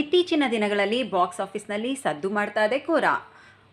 ಇತ್ತೀಚಿನ ದಿನಗಳಲ್ಲಿ ಬಾಕ್ಸ್ ಆಫೀಸ್ನಲ್ಲಿ ಸದ್ದು ಮಾಡ್ತಾ ಇದೆ ಕೋರ.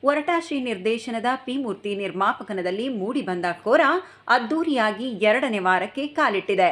ವರಟಾಶ್ರೀ ನಿರ್ದೇಶನದ ಪಿ ಮೂರ್ತಿ ನಿರ್ಮಾಪಕನದಲ್ಲಿ ಮೂಡಿಬಂದ ಕೋರ ಅದ್ದೂರಿಯಾಗಿ ಎರಡನೇ ವಾರಕ್ಕೆ ಕಾಲಿಟ್ಟಿದೆ.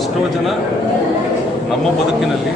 ಎಷ್ಟೋ ಜನ ನಮ್ಮ ಬದುಕಿನಲ್ಲಿ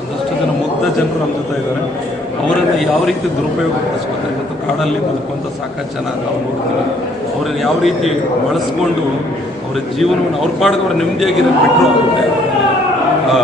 ಒಂದಷ್ಟು ಜನ ಮುಗ್ಧ ಜನರು ಜೊತೆ ಇದ್ದಾರೆ. ಅವರನ್ನು ಯಾವ ರೀತಿ ದುರುಪಯೋಗ ಪಡಿಸ್ಕೊತಾರೆ ಮತ್ತು ಕಾಡಲ್ಲಿ ಬದುಕುವಂಥ ಸಾಕಷ್ಟು ಜನ ನಾವು ನೋಡ್ತೀವಿ. ಅವರನ್ನು ಯಾವ ರೀತಿ ಬಳಸ್ಕೊಂಡು ಅವರ ಜೀವನವನ್ನು ಅವ್ರ ಪಾಡಿಗೆ ಅವ್ರ ನೆಮ್ಮದಿಯಾಗಿರೋದು ಬಿಟ್ಟರು ಆಗುತ್ತೆ ಆ,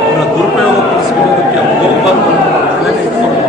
ಅವರ ದುರುಪಯೋಗ ಪಡಿಸ್ಕೊಳ್ಳೋದಕ್ಕೆ ಹೋಗಬಾರ್ದು ಒಳ್ಳೆಯ ಇಟ್ಕೊಂಡು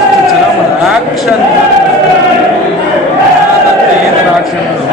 ಇಷ್ಟು ಜನ ಒಂದು ಆ್ಯಕ್ಷನ್ ಏನಾರ ಆ್ಯಕ್ಷನ್ಗಳು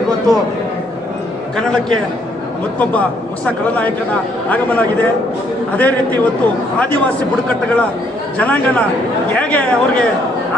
ಇವತ್ತು ಕನ್ನಡಕ್ಕೆ ಮತ್ತೊಬ್ಬ ಹೊಸ ಕಲಾನಾಯಕನ ಆಗಮನ ಆಗಿದೆ ಅದೇ ರೀತಿ ಇವತ್ತು ಆದಿವಾಸಿ ಬುಡಕಟ್ಟುಗಳ ಜನಾಂಗನ ಹೇಗೆ ಅವ್ರಿಗೆ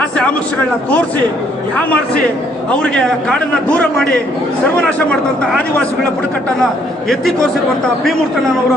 ಆಸೆ ಆಮಿಷಗಳನ್ನ ತೋರಿಸಿ ಯಾಮಾರಿಸಿ ಅವರಿಗೆ ಕಾಡನ್ನು ದೂರ ಮಾಡಿ ಸರ್ವನಾಶ ಮಾಡಿದಂಥ ಆದಿವಾಸಿಗಳ ಬುಡಕಟ್ಟನ್ನು ಎತ್ತಿ ತೋರಿಸಿರುವಂಥ ಪಿ ಮೂರ್ತಣ್ಣನವರ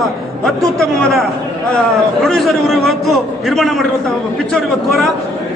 ಅತ್ಯುತ್ತಮವಾದ ಪ್ರೊಡ್ಯೂಸರ್ ಇವರು ಇವತ್ತು ನಿರ್ಮಾಣ ಮಾಡಿರುವಂಥ ಪಿಕ್ಚರ್ ಇವತ್ತು ಕೋರ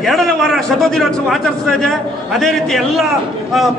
ಎರಡನೇ ವಾರ ಶತದಿನೋತ್ಸವ ಆಚರಿಸ್ತಾ ಇದೆ. ಅದೇ ರೀತಿ ಎಲ್ಲ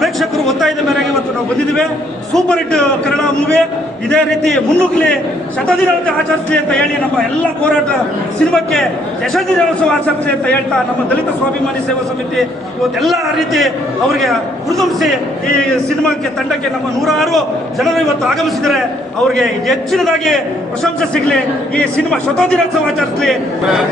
ಪ್ರೇಕ್ಷಕರು ಒತ್ತಾಯದ ಮೇರೆಗೆ ಇವತ್ತು ನಾವು ಬಂದಿದ್ದೀವಿ. Super hit Kannada movie. ಇದೇ ರೀತಿ ಮುನ್ನುಗ್ಲಿ ಶತದಿನೋತ್ಸವ ಆಚರಿಸಲಿ ಅಂತ ಹೇಳಿ ನಮ್ಮ ಎಲ್ಲ ಹೋರಾಟ ಸಿನಿಮಾಕ್ಕೆ ಯಶದಿನೋತ್ಸವ ಆಚರಿಸಲಿ ಅಂತ ಹೇಳ್ತಾ ನಮ್ಮ ದಲಿತ ಸ್ವಾಭಿಮಾನಿ ಸೇವಾ ಸಮಿತಿ ಇವತ್ತೆಲ್ಲ ರೀತಿ ಅವರಿಗೆ ಹುರಿದುಂಬಿಸಿ ಈ ಸಿನಿಮಾಕ್ಕೆ ತಂಡಕ್ಕೆ ನಮ್ಮ ನೂರಾರು ಜನರು ಇವತ್ತು ಆಗಮಿಸಿದರೆ ಅವ್ರಿಗೆ ಹೆಚ್ಚಿನದಾಗಿ ಪ್ರಶಂಸೆ ಸಿಗಲಿ. ಈ ಸಿನಿಮಾ ಶತದಿನೋತ್ಸವ ಆಚರಿಸಲಿ.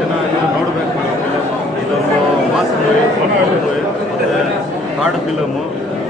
ಜನ ನೋಡಬೇಕು. ಇದೊಂದು ಮಾಸ್ ಮೂವಿ ಮೂವಿ ಮತ್ತು ಕಾಡು ಫಿಲಮು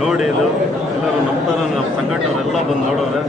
ನೋಡಿ ಇದು, ಎಲ್ಲರೂ ನಮ್ಮ ಥರ, ನಮ್ಮ ಸಂಘಟನೆಲ್ಲ ಬಂದು ನೋಡೋರೆ.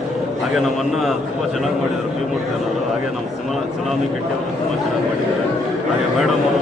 ಹಾಗೆ ನಮ್ಮನ್ನು ತುಂಬ ಚೆನ್ನಾಗಿ ಮಾಡಿದರು ಪಿ ಮೂರ್ತಿ ಅನ್ನೋರು. ಹಾಗೆ ನಮ್ಮ ಸಿನಿಮಾ ಸುನಾಮಿ ಅವರು ತುಂಬ ಚೆನ್ನಾಗಿ ಮಾಡಿದ್ದಾರೆ. ಹಾಗೆ ಮೇಡಮ್ ಅವರು,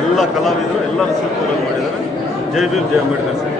ಎಲ್ಲ ಕಲಾವಿದರು, ಎಲ್ಲರೂ ಸೂಪರಾಗಿ ಮಾಡಿದ್ದಾರೆ. ಜೈ ಭೀಮ್, ಜೈ ಅಂಬೇಡ್ಕರ್ ಸರ್.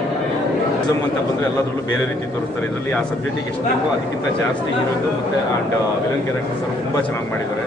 ಫಿಲಮ್ ಅಂತ ಬಂದರೆ ಎಲ್ಲದರಲ್ಲೂ ಬೇರೆ ರೀತಿ ತೋರಿಸ್ತಾರೆ ಇದರಲ್ಲಿ ಆ ಸಬ್ಜೆಕ್ಟಿಗೆ ಎಷ್ಟು ಬೇಕೋ ಅದಕ್ಕಿಂತ ಜಾಸ್ತಿ ಇರೋದು ಮತ್ತು ಆ್ಯಂಡ್ ವಿಲನ್ ಕ್ಯಾರೆಕ್ಟರ್ಸ್ ಅವರು ತುಂಬ ಚೆನ್ನಾಗಿ ಮಾಡಿದ್ದಾರೆ.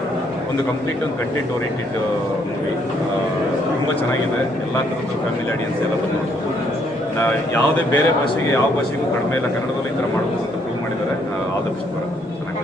ಒಂದು ಕಂಪ್ಲೀಟ್ ಒಂದು ಕಂಟೆಂಟ್ ಓರಿಯೆಂಟೆಡ್ ಮೂವಿ ತುಂಬ ಚೆನ್ನಾಗಿದೆ. ಎಲ್ಲ ಥರದ್ದು ಫ್ಯಾಮಿಲಿ ಆಡಿಯನ್ಸ್ ಎಲ್ಲ ಬಂದು ಯಾವುದೇ ಬೇರೆ ಭಾಷೆಗೆ ಯಾವ ಭಾಷೆಗೂ ಕಡಿಮೆ ಇಲ್ಲ. ಕನ್ನಡದಲ್ಲಿ ಈ ಥರ ಮಾಡ್ಬೋದು ಅಂತ ಪ್ರೂವ್ ಮಾಡಿದ್ದಾರೆ. ಬೆಸ್ಟ್ ಬರ ಚೆನ್ನಾಗಿ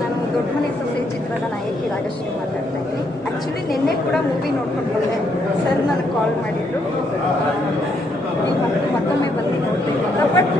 ನಾನು ದೊಡ್ಡ ಮನೆ ಸೊಸೆ ಚಿತ್ರದ ನಾಯಕಿ ರಾಗಶ್ರೀ ಮಾತಾಡ್ತಾ ಇದ್ದೀನಿ. ಆ್ಯಕ್ಚುಲಿ ನಿನ್ನೆ ಕೂಡ ಮೂವಿ ನೋಡ್ಕೊಂಡು ಸರ್ ನನಗೆ ಕಾಲ್ ಮಾಡಿದ್ರು. ಮತ್ತೊಮ್ಮೆ ಬಂದು ಅಂತ ಬಟ್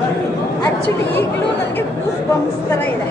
ಆ್ಯಕ್ಚುಲಿ ಈಗಲೂ ನನಗೆ ಗೂಸ್ ಬಂಪ್ಸ್ ಥರ ಇದೆ.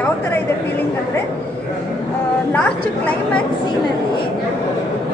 ಯಾವ ಥರ ಇದೆ ಫೀಲಿಂಗ್ ಅಂದರೆ ಲಾಸ್ಟ್ ಕ್ಲೈಮ್ಯಾಕ್ಸ್ ಸೀನಲ್ಲಿ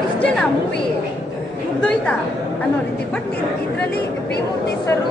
ಇಷ್ಟೇ ನಾ ಮೂವಿ ಮುಗ್ದೋಯ್ತಾ ಅನ್ನೋ ರೀತಿ. ಬಟ್ ಇದರಲ್ಲಿ ಪಿ ಮೂರ್ತಿ ಸರ್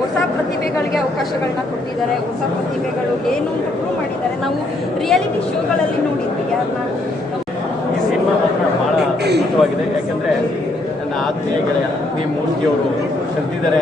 ಹೊಸ ಪ್ರತಿಭೆಗಳಿಗೆ ಅವಕಾಶಗಳನ್ನ ಕೊಟ್ಟಿದ್ದಾರೆ. ಹೊಸ ಪ್ರತಿಭೆಗಳು ಏನು ಅಂತ ಪ್ರೂವ್ ಮಾಡಿದ್ದಾರೆ. ನಾವು ರಿಯಾಲಿಟಿ ಶೋಗಳಲ್ಲಿ ನೋಡಿದ್ವಿ. ಯಾರನ್ನ ಈ ಸಿನಿಮಾ ಭಾಳ ಅದ್ಭುತವಾಗಿದೆ. ಯಾಕೆಂದರೆ ನನ್ನ ಆತ್ಮೀಯ ಗೆಳೆಯ ಪಿ ಮೂರ್ತಿಯವರು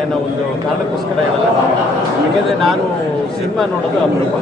ಅನ್ನೋ ಒಂದು ಕಾರಣಕ್ಕೋಸ್ಕರ ಹೇಳಲ್ಲ ಯಾಕೆಂದರೆ ನಾನು ಸಿನಿಮಾ ನೋಡೋದು ಅಪರೂಪ.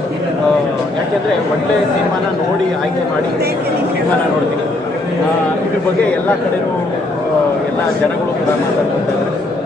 ಯಾಕೆಂದರೆ ಒಳ್ಳೆಯ ಸಿನಿಮಾನ ನೋಡಿ ಆಯ್ಕೆ ಮಾಡಿ ಸಿನಿಮಾನ ನೋಡ್ತೀನಿ. ಇದ್ರ ಬಗ್ಗೆ ಎಲ್ಲ ಕಡೆನೂ ಎಲ್ಲ ಜನಗಳು ಕೂಡ ಮಾತಾಡ್ಕೊತಾರೆ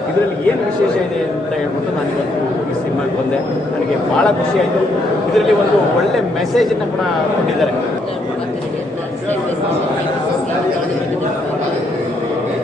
ಇದರಲ್ಲಿ ಏನು ವಿಶೇಷ ಇದೆ ಅಂತ ಹೇಳ್ಬಿಟ್ಟು ನಾನು ಇವತ್ತು ಈ ಸಿನಿಮಾಗೆ ಬಂದೆ. ನನಗೆ ಭಾಳ ಖುಷಿ ಆಯಿತು. ಇದರಲ್ಲಿ ಒಂದು ಒಳ್ಳೆ ಮೆಸೇಜನ್ನು ಕೂಡ ಕೊಟ್ಟಿದ್ದಾರೆ.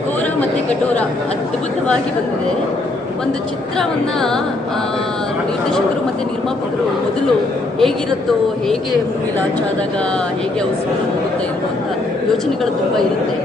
ಘೋರ ಮತ್ತು ಕಠೋರ ಅದ್ಭುತವಾಗಿ ಬಂದಿದೆ. ಒಂದು ಚಿತ್ರವನ್ನು ನಿರ್ದೇಶಕರು ಮತ್ತು ನಿರ್ಮಾಪಕರು ಮೊದಲು ಹೇಗಿರುತ್ತೋ, ಹೇಗೆ ಮೂವಿ ಲಾಂಚ್ ಆದಾಗ, ಹೇಗೆ ಅವಸರ ಹೋಗುತ್ತೆ ಎನ್ನುವಂಥ ಯೋಚನೆಗಳು ತುಂಬ ಇರುತ್ತೆ.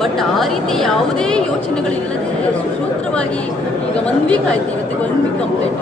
ಬಟ್ ಆ ರೀತಿ ಯಾವುದೇ ಯೋಚನೆಗಳಿಲ್ಲದೆ ಸುಸೂತ್ರವಾಗಿ ಈಗ ಒನ್ ವೀಕ್ ಆಯ್ತು, ಇವತ್ತಿಗೆ ಒನ್ ವೀಕ್ ಕಂಪ್ಲೀಟ್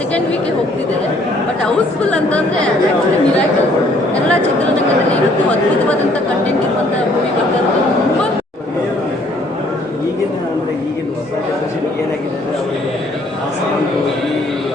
ಸೆಕೆಂಡ್ ವೀಕ್ಗೆ ಹೋಗ್ತಿದ್ದಾರೆ ಬಟ್ ಹೌಸ್ಫುಲ್ ಅಂತಂದರೆ ಆ್ಯಕ್ಚುಲಿ ಮಿರಾಕಲ್ ಕನ್ನಡ ಚಿತ್ರರಂಗದಲ್ಲಿ ಇವತ್ತು ಅದ್ಭುತವಾದಂಥ ಕಂಟೆಂಟ್ ಇರುವಂಥ ಮೂವಿ ಬರ್ತಾ ಇರೋದು ತುಂಬ ಈಗಿನ ಅಂದರೆ ಈಗಿನ ಹೊಸ ಜನರೇಷನ್ ಏನಾಗಿದೆ ಅಂದರೆ ಅವರಿಗೆ ಆ ಸಾಂಗು ಈ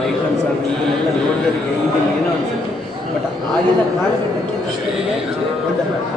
ಐಟಮ್ಸ್ ಆಗಲಿ ಇದನ್ನೆಲ್ಲ ನೋಡಿದವರಿಗೆ ಈಗಿನ ಏನೋ ಅನಿಸುತ್ತೆ ಬಟ್ ಆಗಿನ ಕಾಲಘಟ್ಟಕ್ಕೆ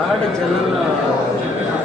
ಹಾಡು ಜನ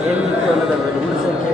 ಏನಿತ್ತು ಅನ್ನೋದನ್ನು ಉಳಿಸೋಕ್ಕೆ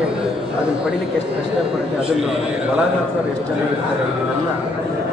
ಪಡೀಲಿಕ್ಕೆ ಎಷ್ಟು ಕಷ್ಟಪಡುತ್ತೆ ಅದನ್ನು ಒಳಗಾಗ್ತಾರೆ ಎಷ್ಟು ಜನ ಇರ್ತಾರೆ ಇದನ್ನೆಲ್ಲ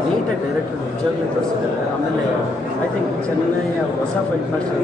ನೀಟಾಗಿ ಡೈರೆಕ್ಟರ್ ನಿಜವಾಗ್ಲೂ ತೋರಿಸಿದ್ದಾರೆ. ಆಮೇಲೆ ಐ ಥಿಂಕ್ ಚೆನ್ನೈಯ ಹೊಸ ಫೈಟ್ ಮಾಸ್ಟರ್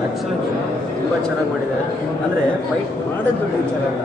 ಆ್ಯಕ್ಚುಲಿ ತುಂಬ ಚೆನ್ನಾಗಿ ಮಾಡಿದ್ದಾರೆ. ಅಂದರೆ ಫೈಟ್ ಮಾಡೋದು ಟೀಚರ್ ಅಲ್ಲ.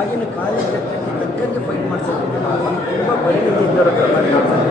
ಆಗಿನ ಕಾಲೇಜ್ ಲೆಕ್ಕಕ್ಕೆ ತಕ್ಕಂತೆ ಫೈಟ್ ಮಾಡ್ತಿರ್ತಿದ್ದಿಲ್ಲ ತುಂಬ ಪರಿಣಿತಿ ಇದ್ದವರ ಹತ್ರ ಮಾತಾಡ್ತಾರೆ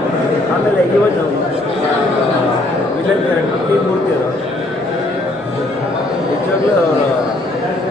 ಆಮೇಲೆ ಇವನು ವಿಲನ್ ಕ್ಯಾರೆಕ್ಟರ್ ಟಿ ಮೂರ್ತಿಯವರು ನಿಜವಾಗ್ಲೂ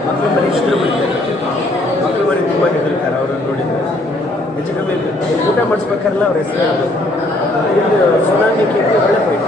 ಮಕ್ಕಳು ಬರೀ ಹೆಸರು ಬಿಡ್ತಾರೆ ಮಕ್ಕಳು ಬರೀ ತುಂಬ ಹೆದರ್ತಾರೆ ಅವರನ್ನು ನೋಡಿದರೆ ಕಮ್ಮಿ ಊಟ ಮಾಡಿಸ್ಬೇಕಾರಲ್ಲ ಅವ್ರ ಹೆಸರು ಇದು ಸುನಾಮಿ ಕೇಳಿ ಒಳ್ಳೆ ಫೈಟ್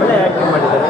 ಒಳ್ಳೆ ಆ್ಯಕ್ಟಿಂಗ್ ಮಾಡಿದ್ದಾರೆ.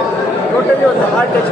ಟೋಟಲಿ ಒಂದು ಹಾರ್ಟ್ ಟಚ್